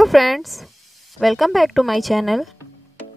Hello friends welcome back to my channel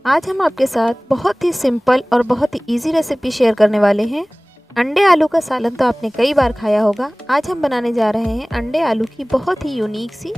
आज हम आपके साथ बहुत ही सिंपल और बहुत ही इजी रेसिपी शेयर करने वाले हैं। अंडे आलू का सालन तो आपने कई बार खाया होगा। आज हम बनाने जा रहे हैं अंडे आलू की बहुत ही यूनिक सी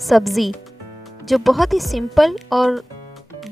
सब्ज़ी, जो बहुत ही सिंपल और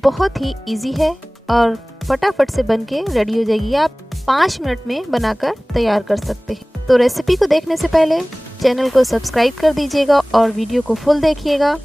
बहुत ही इजी है और फटाफट से बन के रेडी हो जाएगी। आप पाँच मिनट में बनाकर तैयार कर सकते हैं। तो रेसिपी को देखने से पहले चैनल को सब्सक्राइब कर दीजिएगा और वीडियो को फुल देखिएगा।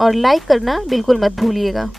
और लाइक करना बिल्कुल मत भूलिएगा।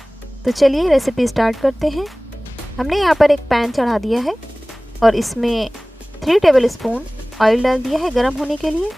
तो चलिए रेसिपी स्टार्ट करते हैं। हमने यहाँ पर एक पैन चढ़ा दिया है और इसमें थ्री टेबल स्पून ऑयल डाल दिया है गर्म होने के लिए।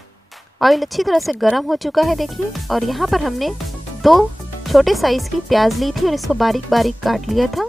ऑयल अच्छी तरह से गर्म हो चुका है, देखिए। और यहाँ पर हमने दो छोटे साइज़ की प्याज ली थी और इसको बारीक बारीक काट लिया था।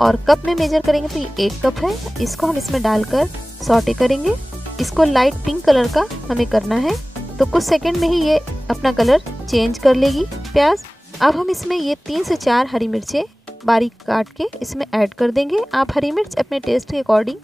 और कप में मेजर करेंगे तो ये एक कप है। इसको हम इसमें डालकर सॉटे करेंगे। इसको लाइट पिंक कलर का हमें करना है। तो कुछ सेकंड में ही ये अपना कलर चेंज कर लेगी। प्याज। अब हम इसमें ये तीन से चार हरी मिर्चें बारीक काट के इसमें ऐड कर देंगे। आप हरी मिर्च अपने टेस्ट के अकॉर्डिंग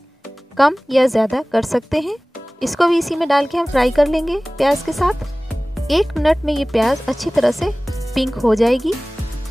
कम या ज़्यादा कर सकते हैं। इसको भी इसी में डाल के हम फ्राई कर लेंगे प्याज के साथ। एक मिनट में ये प्याज अच्छी तरह से पिंक हो जाएगी।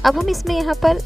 अब हम इसमें यहाँ पर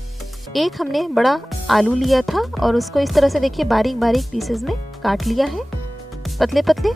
एक हमने बड़ा आलू लिया था और उसको इस तरह से देखिए बारीक बारीक पीसेज में काट लिया है। पतले पतले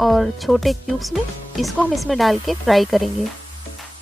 और छोटे क्यूब्स में इसको हम इसमें डाल के फ्राई करेंगे।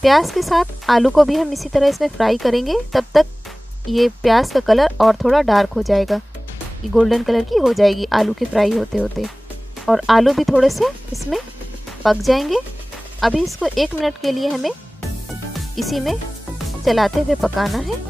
प्याज के साथ आलू को भी हम इसी तरह इसमें फ्राई करेंगे, तब तक ये प्याज का कलर और थोड़ा डार्क हो जाएगा। ये गोल्डन कलर की हो जाएगी आलू के फ्राई होते होते। और आलू भी थोड़े से इसमें पक जाएँगे। अभी इसको एक मिनट के लिए हमें इसी में चलाते हुए पकाना है।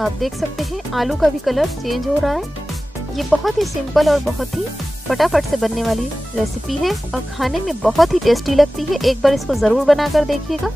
आप देख सकते हैं, आलू का भी कलर चेंज हो रहा है। ये बहुत ही सिंपल और बहुत ही फटाफट से बनने वाली रेसिपी है और खाने में बहुत ही टेस्टी लगती है। एक बार इसको ज़रूर बनाकर देखिएगा।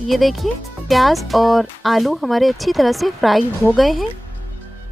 ये देखिए, प्याज और आलू हमारे अच्छी तरह से फ्राई हो गए हैं।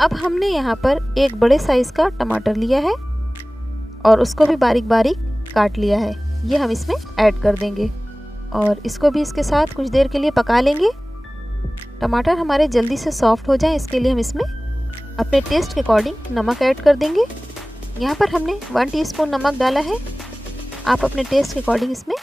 अब हमने यहाँ पर एक बड़े साइज़ का टमाटर लिया है और उसको भी बारीक बारीक काट लिया है। ये हम इसमें ऐड कर देंगे और इसको भी इसके साथ कुछ देर के लिए पका लेंगे। टमाटर हमारे जल्दी से सॉफ्ट हो जाए, इसके लिए हम इसमें अपने टेस्ट के अकॉर्डिंग नमक ऐड कर देंगे। यहाँ पर हमने वन टीस्पून नमक डाला है। आप अपने टेस्ट के अकॉर्डिंग इसमें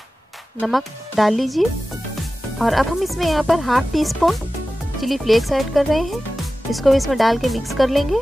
नमक डाल लीजिए। और अब हम इसमें यहाँ पर half teaspoon chilli flakes add कर रहे हैं। इसको भी इसमें डाल के मिक्स कर लेंगे।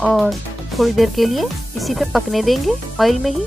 और थोड़ी देर के लिए इसी पे पकने देंगे ऑयल में ही।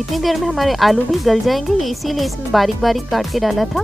इतनी देर में हमारे आलू भी गल जाएँगे। ये इसीलिए इसमें बारीक बारीक काट के डाला था।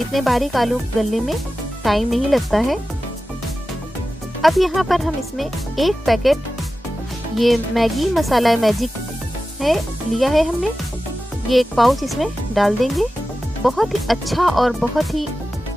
इतने बारीक आलू गलने में टाइम नहीं लगता है। अब यहाँ पर हम इसमें एक पैकेट ये मैगी, मसाला मैजिक है, लिया है हमने। ये एक पाउच इसमें डाल देंगे। बहुत ही अच्छा और बहुत ही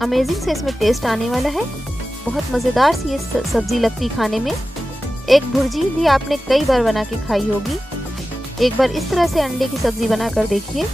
अमेजिंग से इसमें टेस्ट आने वाला है। बहुत मज़ेदार सी ये सब्ज़ी लगती खाने में। एक भुर्जी भी आपने कई बार बना के खाई होगी। एक बार इस तरह से अंडे की सब्ज़ी बना कर देखिए,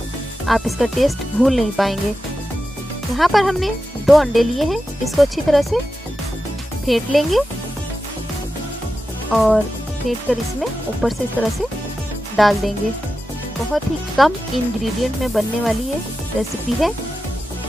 आप इसका टेस्ट भूल नहीं पाएँगे। यहाँ पर हमने दो अंडे लिए हैं, इसको अच्छी तरह से फेंट लेंगे। और फेंट कर इसमें ऊपर से इस तरह से डाल देंगे। बहुत ही कम इंग्रेडिएंट में बनने वाली ये रेसिपी है।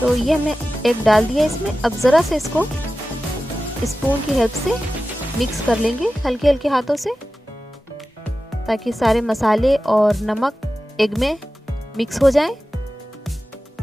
तो ये हमने एक डाल दिया इसमें। अब ज़रा से इसको स्पून की हेल्प से मिक्स कर लेंगे हल्के हल्के हाथों से, ताकि सारे मसाले और नमक एग में मिक्स हो जाए।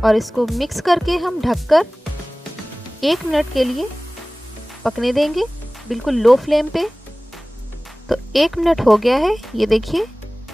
और इसको मिक्स करके हम ढककर एक मिनट के लिए पकने देंगे। बिल्कुल लो फ्लेम पे। तो एक मिनट हो गया है, ये देखिए।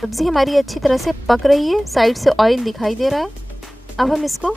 सब्ज़ी हमारी अच्छी तरह से पक रही है, साइड से ऑयल दिखाई दे रहा है। अब हम इसको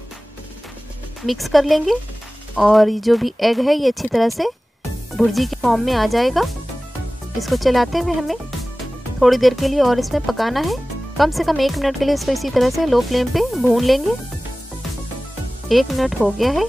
मिक्स कर लेंगे और जो भी एग है, ये अच्छी तरह से भुर्जी के फॉर्म में आ जाएगा। इसको चलाते हुए हमें थोड़ी देर के लिए और इसमें पकाना है। कम से कम एक मिनट के लिए इसको इसी तरह से लो फ्लेम पे भून लेंगे। एक मिनट हो गया है,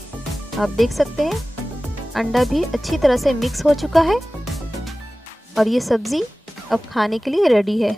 आप देख सकते हैं। अंडा भी अच्छी तरह से मिक्स हो चुका है। और ये सब्ज़ी अब खाने के लिए रेडी है।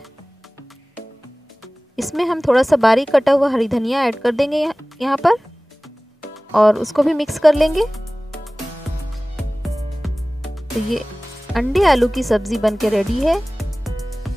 इसमें हम थोड़ा सा बारीक कटा हुआ हरी धनिया ऐड कर देंगे यहाँ पर और उसको भी मिक्स कर लेंगे। तो ये अंडे आलू की सब्ज़ी बन के रेडी है।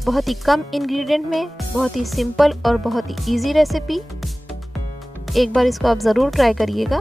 बहुत ही कम इंग्रेडिएंट में, बहुत ही सिंपल और बहुत ही इजी रेसिपी एक बार इसको आप ज़रूर ट्राई करिएगा।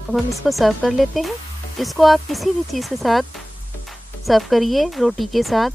अब हम इसको सर्व कर लेते हैं। इसको आप किसी भी चीज़ के साथ सर्व करिए रोटी के साथ,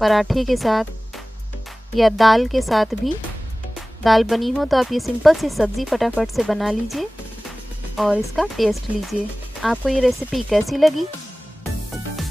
पराठे के साथ, या दाल के साथ भी। दाल बनी हो तो आप ये सिंपल सी सब्ज़ी फटाफट से बना लीजिए और इसका टेस्ट लीजिए। आपको ये रेसिपी कैसी लगी?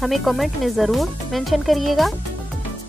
हमें कमेंट में ज़रूर मेंशन करिएगा।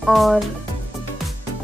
और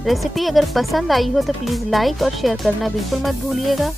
रेसिपी अगर पसंद आई हो तो प्लीज़ लाइक और शेयर करना बिल्कुल मत भूलिएगा।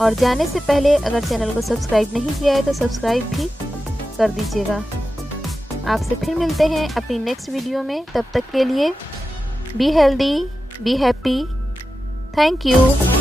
और जाने से पहले अगर चैनल को सब्सक्राइब नहीं किया है तो सब्सक्राइब भी कर दीजिएगा। आपसे फिर मिलते हैं अपनी नेक्स्ट वीडियो में। तब तक के लिए be healthy be happy thank you